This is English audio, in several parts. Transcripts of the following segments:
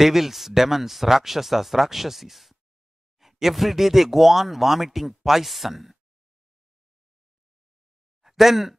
devils, demons, rakshasas, rakshasis. Every day they go on vomiting poison. Then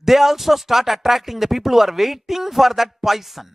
they also start attracting the people who are waiting for that poison.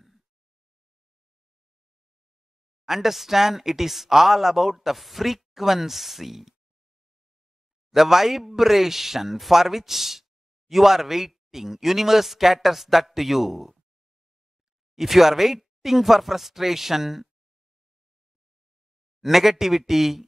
Understand it is all about the frequency, the vibration for which you are waiting. Universe scatters that to you. If you are waiting for frustration, negativity,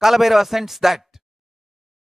Kalabhairava sends that.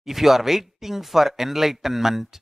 If you are waiting for enlightenment,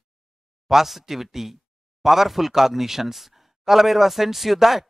positivity, powerful cognitions, Kalabhairava sends you that.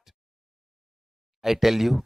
I tell you.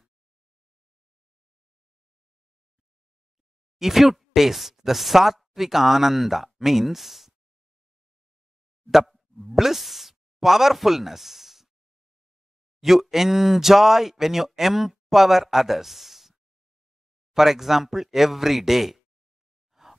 If you taste the Satvika Ananda, means the bliss, powerfulness you enjoy when you empower others. For example, every day,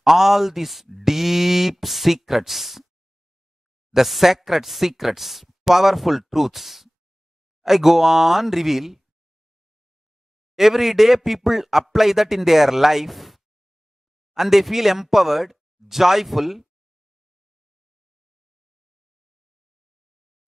all these deep secrets, the sacred secrets, powerful truths, I go on reveal. Every day, people apply that in their life and they feel empowered, joyful.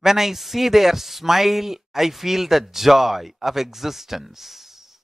When I see their smile, I feel the joy of existence.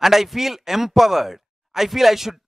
And I feel empowered. I feel I should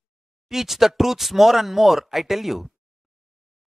teach the truths more and more. I tell you,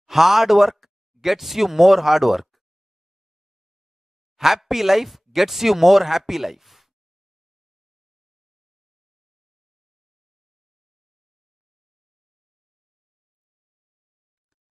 hard work gets you more hard work. Happy life gets you more happy life.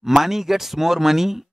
Money gets more money.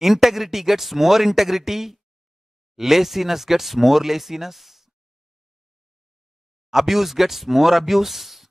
Integrity gets more integrity. Laziness gets more laziness. Abuse gets more abuse.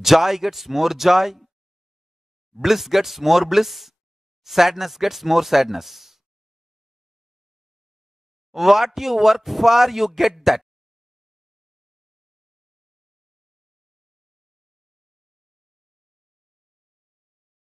Joy gets more joy. Bliss gets more bliss. Sadness gets more sadness. What you work for, you get that.